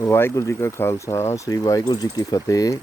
ਵਾਹਿਗੁਰੂ ਜੀ ਕਾ ਖਾਲਸਾ, ਸ੍ਰੀ ਵਾਹਿਗੁਰੂ ਜੀ ਕੀ ਫਤਿਹ।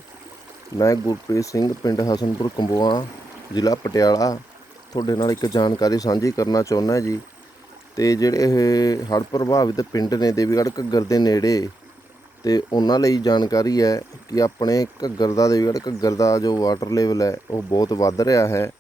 ਮੈਂ ਗੁਰਪ੍ਰੀਤ ਸਿੰਘ, ਪਿੰਡ ਹਸਨਪੁਰ, ਕੰਬੋਆ, ਜ਼ਿਲ੍ਹਾ ਪਟਿਆਲਾ। ਤੁਹਾਡੇ ਨਾਲ ਇੱਕ ਜਾਣਕਾਰੀ ਸਾਂਝੀ ਕਰਨਾ ਚਾਹੁੰਦਾ ਜੀ। ਤੇ ਜਿਹੜੇ ਇਹ ਹੜ੍ਹ ਪ੍ਰਭਾਵਿਤ ਪਿੰਡ ਨੇ ਦੇਵੀਗੜ੍ਹ ਘੱਗਰ ਦੇ ਨੇੜੇ, ਤੇ ਉਹਨਾਂ ਲਈ ਜਾਣਕਾਰੀ ਹੈ ਕਿ ਆਪਣੇ ਘੱਗਰ ਦਾ, ਦੇਵੀਗੜ੍ਹ ਘੱਗਰ ਦਾ ਜੋ ਵਾਟਰ ਲੈਵਲ ਹੈ, ਉਹ ਬਹੁਤ ਵੱਧ ਰਿਹਾ ਹੈ।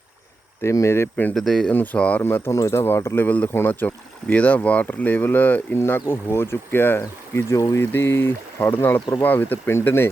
ਤੇ ਮੇਰੇ ਪਿੰਡ ਦੇ ਅਨੁਸਾਰ ਮੈਂ ਤੁਹਾਨੂੰ ਇਹਦਾ ਵਾਟਰ ਲੈਵਲ ਦਿਖਾਉਣਾ ਚਾਹ ਵੀ ਇਹਦਾ ਵਾਟਰ ਲੈਵਲ ਇੰਨਾ ਕੁ ਹੋ ਚੁੱਕਿਆ ਹੈ ਕਿ ਜੋ ਵੀ ਇਹਦੀ ਹੜ੍ਹ ਨਾਲ ਪ੍ਰਭਾਵਿਤ ਪਿੰਡ ਨੇ,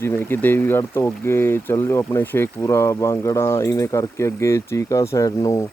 ਜਿਵੇਂ ਕਿ ਦੇਵੀਗੜ੍ਹ ਤੋਂ ਅੱਗੇ ਚੱਲ ਜਾਓ ਆਪਣੇ ਸ਼ੇਖਪੁਰਾ, ਬਾਂਗੜਾ, ਇਵੇਂ ਕਰਕੇ ਅੱਗੇ ਚੀਕਾ ਸਾਈਡ ਨੂੰ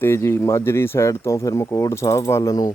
ਤੇ ਜੀ ਮਾਜਰੀ ਸਾਈਡ ਤੋਂ ਫਿਰ ਮਕੋੜ ਸਾਹਿਬ ਵੱਲ ਨੂੰ,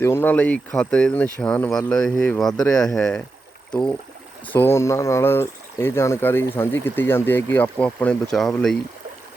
ਤੇ ਉਹਨਾਂ ਲਈ ਖਤਰੇ ਦੇ ਨਿਸ਼ਾਨ ਵੱਲ ਇਹ ਵੱਧ ਰਿਹਾ ਹੈ। ਤੋਂ, ਸੋ ਉਹਨਾਂ ਨਾਲ ਇਹ ਜਾਣਕਾਰੀ ਸਾਂਝੀ ਕੀਤੀ ਜਾਂਦੀ ਹੈ ਕਿ ਆਪੋ ਆਪਣੇ ਬਚਾਅ ਲਈ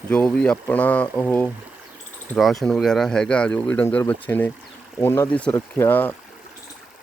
ਜੋ ਵੀ ਆਪਣਾ ਉਹ ਰਾਸ਼ਨ ਵਗੈਰਾ ਹੈਗਾ, ਜੋ ਵੀ ਡੰਗਰ ਬੱਚੇ ਨੇ, ਉਹਨਾਂ ਦੀ ਸੁਰੱਖਿਆ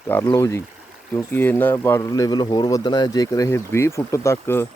ਕਰ ਲਓ ਜੀ। ਕਿਉਂਕਿ ਇਹਨਾਂ ਵਾਟਰ ਲੈਵਲ ਹੋਰ ਵਧਣਾ ਹੈ। ਜੇਕਰ ਇਹ 20 ਫੁੱਟ ਤੱਕ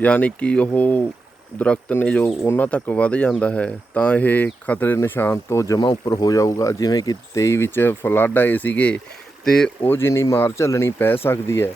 ਯਾਨੀ ਕਿ ਉਹ ਦਰਖਤ ਨੇ ਜੋ ਉਹਨਾਂ ਤੱਕ ਵੱਧ ਜਾਂਦਾ ਹੈ, ਤਾਂ ਇਹ ਖਤਰੇ ਨਿਸ਼ਾਨ ਤੋਂ ਜਮਾ ਉੱਪਰ ਹੋ ਜਾਊਗਾ। ਜਿਵੇਂ ਕਿ 23 ਵਿੱਚ ਫਲੱਡ ਆਏ ਸੀਗੇ ਤੇ ਉਹ ਜਿੰਨੀ ਮਾਰ ਝੱਲਣੀ ਪੈ ਸਕਦੀ ਹੈ।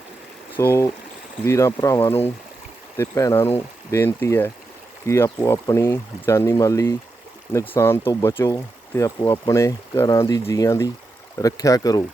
ਸੋ ਵੀਰਾਂ, ਭਰਾਵਾਂ ਨੂੰ ਤੇ ਭੈਣਾਂ ਨੂੰ ਬੇਨਤੀ ਹੈ ਕਿ ਆਪੋ ਆਪਣੀ ਜਾਨੀ ਮਾਲੀ ਨੁਕਸਾਨ ਤੋਂ ਬਚੋ ਤੇ ਆਪੋ ਆਪਣੇ ਘਰਾਂ ਦੀ ਜੀਆਂ ਦੀ ਰੱਖਿਆ ਕਰੋ।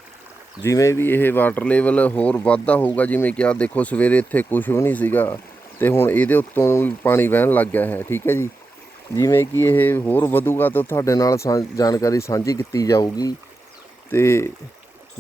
ਜਿਵੇਂ ਵੀ ਇਹ ਵਾਟਰ ਲੈਵਲ ਹੋਰ ਵਾਧਾ ਹੋਊਗਾ, ਜਿਵੇਂ ਕਿ ਆ ਦੇਖੋ ਸਵੇਰੇ ਇੱਥੇ ਕੁਝ ਵੀ ਨਹੀਂ ਸੀਗਾ ਤੇ ਹੁਣ ਇਹਦੇ ਉੱਤੋਂ ਵੀ ਪਾਣੀ ਵਹਿਣ ਲੱਗ ਗਿਆ ਹੈ, ਠੀਕ ਹੈ ਜੀ? ਜਿਵੇਂ ਕਿ ਇਹ ਹੋਰ ਵਧੂਗਾ ਤਾਂ ਤੁਹਾਡੇ ਨਾਲ ਸਾਂ- ਜਾਣਕਾਰੀ ਸਾਂਝੀ ਕੀਤੀ ਜਾਊਗੀ। ਤੇ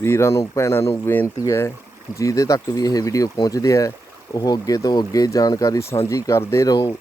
ਵੀਰਾਂ ਨੂੰ, ਭੈਣਾਂ ਨੂੰ ਬੇਨਤੀ ਹੈ, ਜਿਹਦੇ ਤੱਕ ਵੀ ਇਹ ਵੀਡੀਓ ਪਹੁੰਚਦੀ ਹੈ, ਉਹ ਅੱਗੇ ਤੋਂ ਅੱਗੇ ਜਾਣਕਾਰੀ ਸਾਂਝੀ ਕਰਦੇ ਰਹੋ।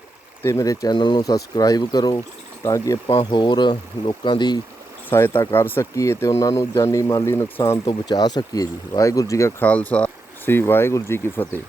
ਤੇ ਮੇਰੇ ਚੈਨਲ ਨੂੰ ਸਬਸਕ੍ਰਾਈਬ ਕਰੋ ਤਾਂ ਕਿ ਆਪਾਂ ਹੋਰ ਲੋਕਾਂ ਦੀ ਸਹਾਇਤਾ ਕਰ ਸਕੀਏ ਤੇ ਉਹਨਾਂ ਨੂੰ ਜਾਨੀ ਮਾਲੀ ਨੁਕਸਾਨ ਤੋਂ ਬਚਾ ਸਕੀਏ ਜੀ। ਵਾਹਿਗੁਰੂ ਜੀ ਕਾ ਖਾਲਸਾ, ਸ੍ਰੀ ਵਾਹਿਗੁਰੂ ਜੀ ਕੀ ਫਤਿਹ।